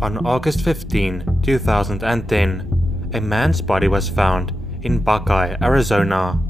On August 15, 2010, a man's body was found in Buckeye, Arizona.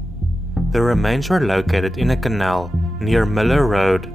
The remains were located in a canal near Miller Road.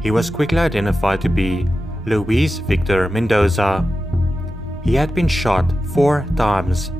He was quickly identified to be Luiz Victor Mendoza. He had been shot four times.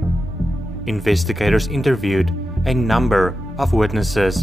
Investigators interviewed a number of witnesses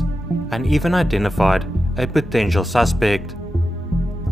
and even identified a potential suspect.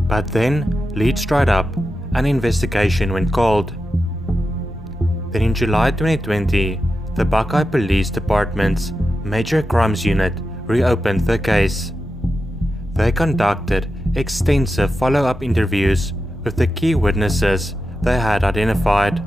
But then leads dried up and investigation went cold. Then in July 2020, the Buckeye Police Department's Major Crimes Unit reopened the case. They conducted extensive follow up interviews with the key witnesses they had identified.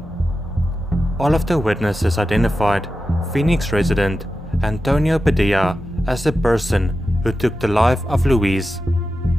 All of the witnesses identified Phoenix resident Antonio Padilla as the person who took the life of Luiz.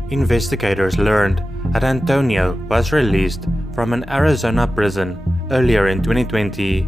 Investigators learned that Antonio was released from an Arizona prison earlier in 2020.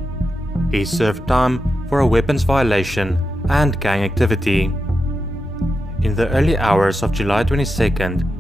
He served time for a weapons violation and gang activity. In the early hours of July 22,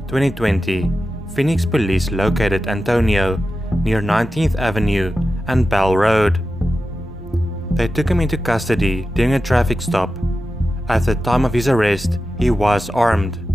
2020, Phoenix police located Antonio near 19th Avenue and Bell Road. They took him into custody during a traffic stop. At the time of his arrest, he was armed.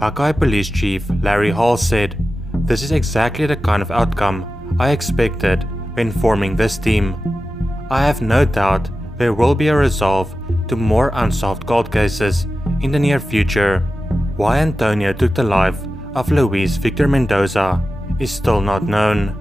Buckeye Police Chief Larry Hall said, This is exactly the kind of outcome I expected when forming this team. I have no doubt there will be a resolve to more unsolved cold cases in the near future. Why Antonio took the life of Luiz Victor Mendoza is still not known.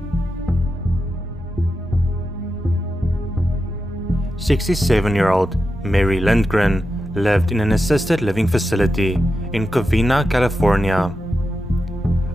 67 year old Mary Lindgren lived in an assisted living facility in Covina, California.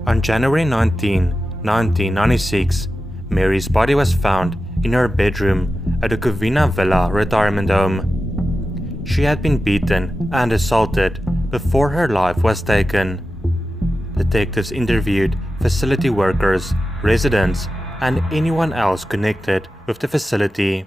On January 19, 1996, Mary's body was found in her bedroom at the Covina Villa retirement home. She had been beaten and assaulted before her life was taken. Detectives interviewed facility workers, residents, and anyone else connected with the facility.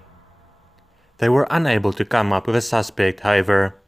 They were unable to come up with a suspect, however.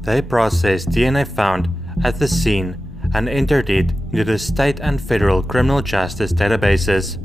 They processed DNA found at the scene and entered it into the state and federal criminal justice databases,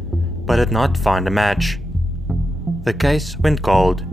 but did not find a match. The case went cold.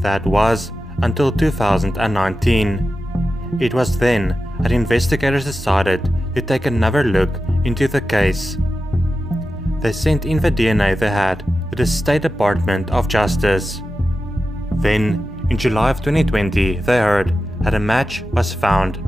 That was until 2019. It was then that investigators decided to take another look into the case. They sent in the DNA they had to the State Department of Justice. Then, in July of 2020, they heard that a match was found.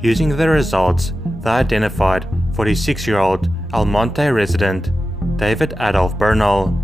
Using the results, they identified 46 year old El Monte resident David Adolf Bernal.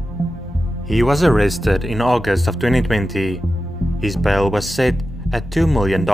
He was arrested in August of 2020. His bail was set at $2 million.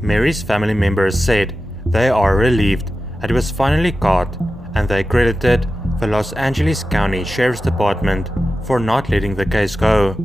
Mary's family members said they are relieved that he was finally caught and they credited the Los Angeles County Sheriff's Department for not letting the case go.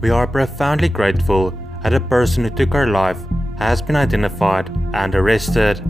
We are profoundly grateful that the person who took her life has been identified and arrested.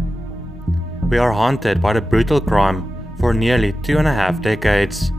We are haunted by the brutal crime for nearly two and a half decades.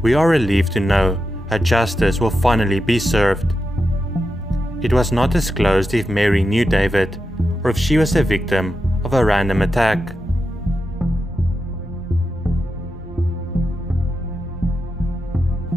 We are relieved to know that justice will finally be served. It was not disclosed if Mary knew David or if she was a victim of a random attack.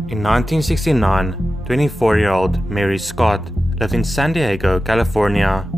In 1969, 24 year old Mary Scott lived in San Diego, California.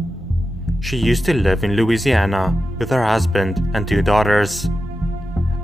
She used to live in Louisiana with her husband and two daughters.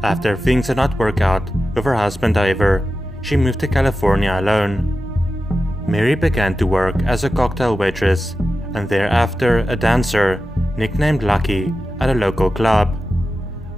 After things did not work out with her husband, however, she moved to California alone. Mary began to work as a cocktail waitress and thereafter a dancer nicknamed Lucky at a local club.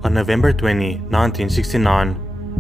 On November 20, 1969,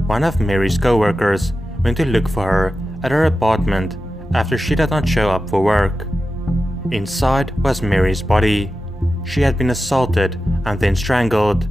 one of Mary's co-workers went to look for her at her apartment after she did not show up for work. Inside was Mary's body. She had been assaulted and then strangled.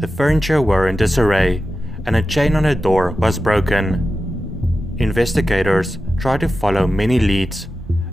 The furniture were in disarray, and a chain on her door was broken. Investigators tried to follow many leads.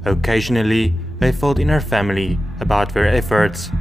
Occasionally, they filled in her family about their efforts,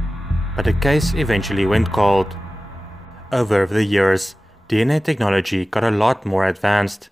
but the case eventually went cold. Over the years, DNA technology got a lot more advanced.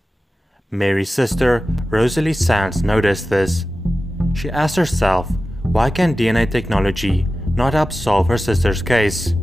Mary's sister, Rosalie Sands, noticed this. She asked herself, why can DNA technology not help solve her sister's case?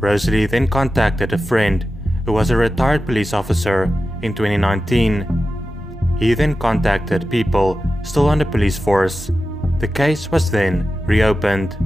Rosalie then contacted a friend who was a retired police officer in 2019. He then contacted people still on the police force. The case was then reopened.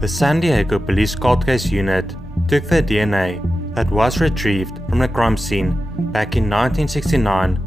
The San Diego Police Cold Case Unit took the DNA that was retrieved from the crime scene back in 1969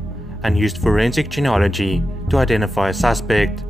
and used forensic genealogy to identify a suspect.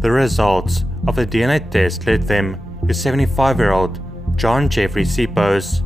The results of the DNA test led them to 75 year old John Jeffrey Sipos.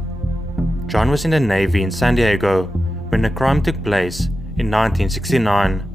John was in the Navy in San Diego when the crime took place in 1969.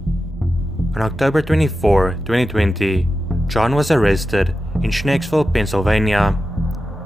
On October 24, 2020, John was arrested in Schnecksville, Pennsylvania.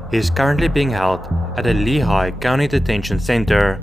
He is currently being held at the Lehigh County Detention Center.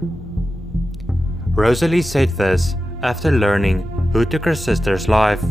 Rosalie said this after learning who took her sister's life.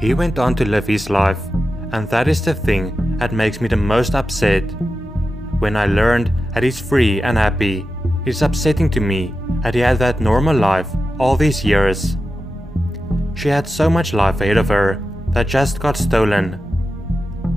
He went on to live his life, and that is the thing that makes me the most upset. When I learned that he's free and happy, it's upsetting to me that he had that normal life all these years. She had so much life ahead of her that just got stolen.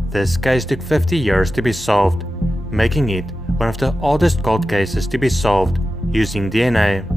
This case took 50 years to be solved, making it one of the oldest cold cases to be solved using DNA.